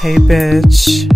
Hey, bitch.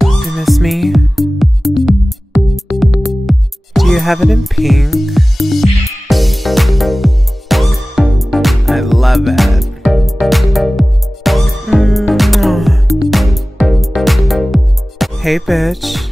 You miss me? Do you have it in pink? I love it. Mm, Mwah. Hey, bitch.